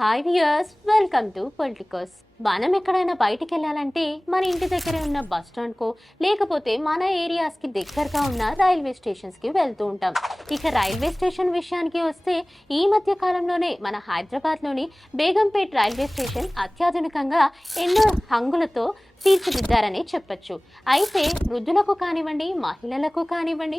Hi viewers welcome to politics. మనం ఎక్కడైనా బయటికి వెళ్ళాలంటే మన ఇంటి దగ్గరే ఉన్న బస్ స్టాండ్కో లేకపోతే మన ఏరియాస్కి దగ్గరగా ఉన్న రైల్వే స్టేషన్స్కి వెళ్తూ ఉంటాం. ఇక రైల్వే స్టేషన్ విషయానికి వస్తే ఈ మధ్య కాలంలోనే మన హైదరాబాద్లోని బేగంపేట్ రైల్వే స్టేషన్ అత్యాధునికంగా ఎన్నో హంగులతో తీర్చిదిద్దారని చెప్పొచ్చు. అయితే వృద్ధులకు కానివ్వండి మహిళలకు కానివ్వండి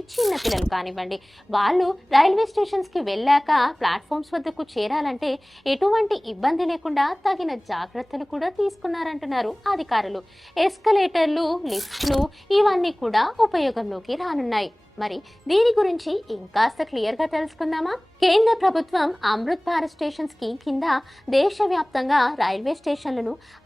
చిన్నపిల్లలు కానివ్వండి వాళ్ళు రైల్వే స్టేషన్స్కి వెళ్ళాక ప్లాట్ఫామ్స్ వద్దకు చేరాలంటే ఎటువంటి ఇబ్బంది లేకుండా తగిన జాగ్రత్తలు కూడా తీసుకున్నారంటున్నారు అధికారులు. ఎస్కలేటర్లు లిఫ్ట్లు ఇవన్నీ కూడా ఉపయోగంలోకి రానున్నాయి. మరి దీని గురించి ఇంకాస్త క్లియర్గా తెలుసుకుందామా? కేంద్ర ప్రభుత్వం అమృత్ భారత్ స్టేషన్ స్కీమ్ కింద దేశవ్యాప్తంగా రైల్వే స్టేషన్లను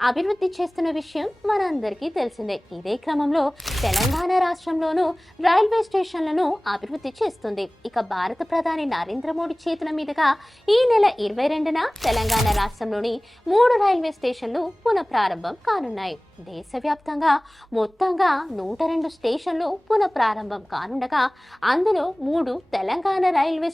అభివృద్ధి చేస్తున్న విషయం మనందరికీ తెలిసిందే. ఇదే క్రమంలో తెలంగాణ రాష్ట్రంలోనూ రైల్వే స్టేషన్లను అభివృద్ధి చేస్తుంది. ఇక భారత ప్రధాని నరేంద్ర మోడీ చేతుల మీదుగా ఈ నెల ఇరవై రెండున తెలంగాణ రాష్ట్రంలోని మూడు రైల్వే స్టేషన్లు పునఃప్రారంభం కానున్నాయి. దేశవ్యాప్తంగా మొత్తంగా నూట రెండు స్టేషన్లు పునఃప్రారంభం కానుండగా అందులో మూడు తెలంగాణ రైల్వే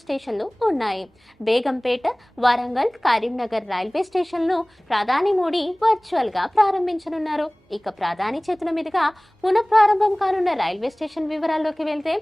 స్టేషన్లు ఉన్నాయి. బేగంపేట వరంగల్ కరీంనగర్ రైల్వే స్టేషన్లు ప్రధాని మోడీ వర్చువల్గా ప్రారంభించనున్నారు. ఇక ప్రధాని చేతుల మీదుగా పునఃప్రారంభం కానున్న రైల్వే స్టేషన్ వివరాల్లోకి వెళ్తే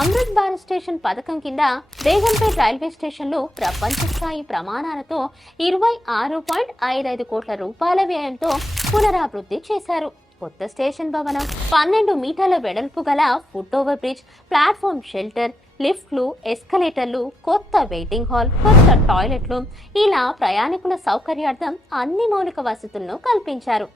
అమృత్ భారత్ స్టేషన్ పథకం కింద బేగంపేట్ రైల్వే స్టేషన్లు ప్రపంచ స్థాయి ప్రమాణాలతో ఇరవై ఆరు పాయింట్ ఐదు కోట్ల రూపాయల వ్యయంతో పునరాభివృద్ధి చేశారు. కొత్త స్టేషన్ భవనం పన్నెండు మీటర్ల వెడల్పు గల foot over bridge platform shelter లిఫ్ట్లు ఎస్కలేటర్లు కొత్త వెయిటింగ్ హాల్ కొత్త టాయిలెట్లు ఇలా ప్రయాణికుల సౌకర్యార్థం అన్ని మౌలిక వసతులను కల్పించారు.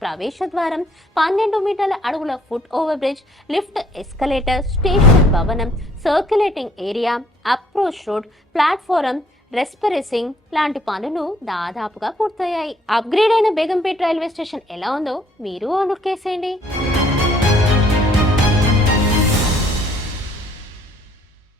ప్రవేశ ద్వారం పన్నెండు మీటర్ల అడుగుల foot over bridge lift escalator station భవనం circulating area approach road platform రెస్పరెసింగ్ లాంటి పనులు దాదాపుగా పూర్తయ్యాయి అప్గ్రేడ్ అయిన బేగంపేట్ రైల్వే స్టేషన్ ఎలా ఉందో మీరు ఓ లుక్ వేసేయండి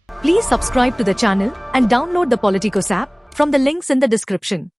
Please subscribe to the channel and download the Politicos app from the links in the description.